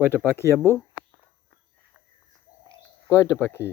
কয়টা পাখি আব্বু কয়টা পাখি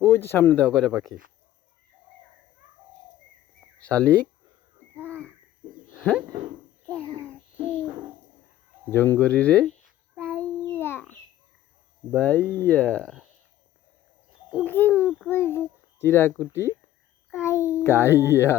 ওই যে সামনে দাও কয়টা পাখি শালিক হ্যাঁ জঙ্গরি রে বাইয়া চিরাকুটি কাইয়া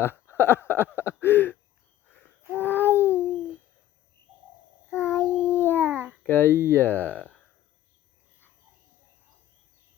কাইয়া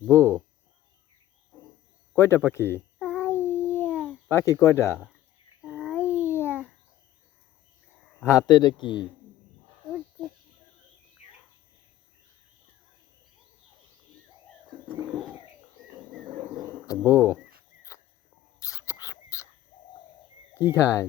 বো কয়টা পাখি পাখি কয়টা হাতে রে কি বো কি খায়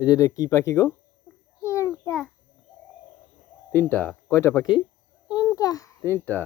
এই যে এটা কি পাখি গো? তিনটা। কয়টা পাখি? তিনটা।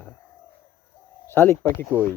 শালিক পাখি কই?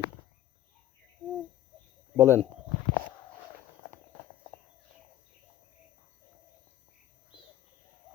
বলেন।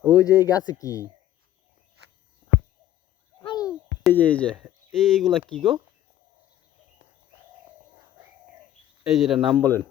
ওই যে এই গাছে কি? এই যে এই যে এইগুলা কি গো? এই যেটা নাম বলেন।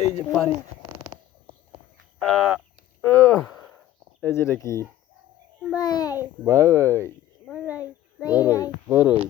এই যে উহ, এই যেটা কি? বড়ই বড়ই বড়ই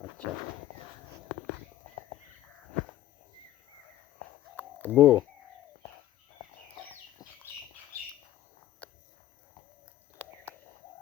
আচ্ছা। বো।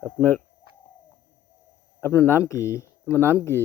আপনার আপনার নাম কি? তোমার নাম কি?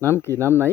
নাম কি? নাম নাই?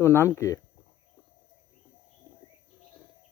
তোমার নাম কি?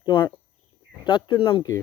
তোমার চাচুর নাম কি?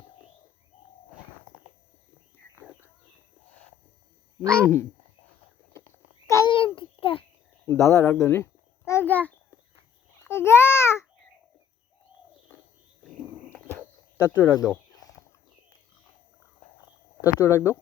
দাদা রাখ নি। চাচু রাখ দাও। চাচু রাখ দাও।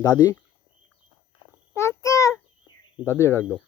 দাদি। দাদি রাখ দাও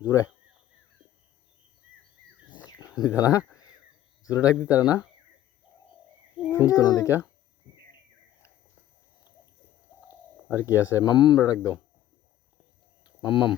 জোরে দিতা না জোরে ডাক দিতারা না শুনতো না দেখা আর কি আছে মাম্মাম ডাক দাও মাম্মাম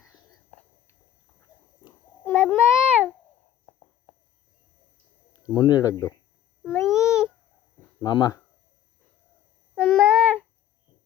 মনি ডাক দাও মামা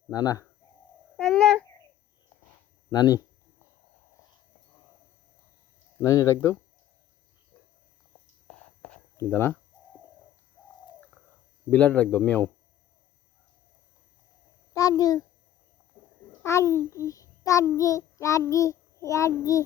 নানা নানি নানি ডাক দাও দিতা না বিলাট ডাক দাও মেও Daddy. Daddy. Daddy. Daddy. Daddy.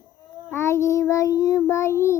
Daddy. Buddy. Buddy.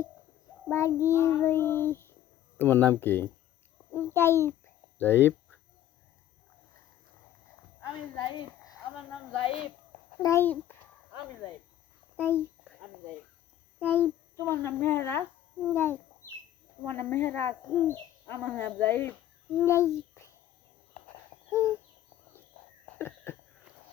Buddy. Buddy. তোমার নাম কি Daddy. জাইব আমি জাইব আমার নাম জাইব Daddy. আমি Daddy. আমি Daddy. তোমার নাম Daddy. তোমার নাম মেহরাজ আমার নাম Daddy.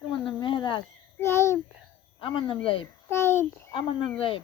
তোমার নাম Daddy. আমার নাম Daddy. আমার নাম জাইব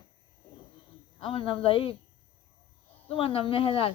আমার নাম জাইব তোমার নাম মেহরাজ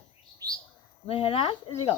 মেহরাজ এদিকে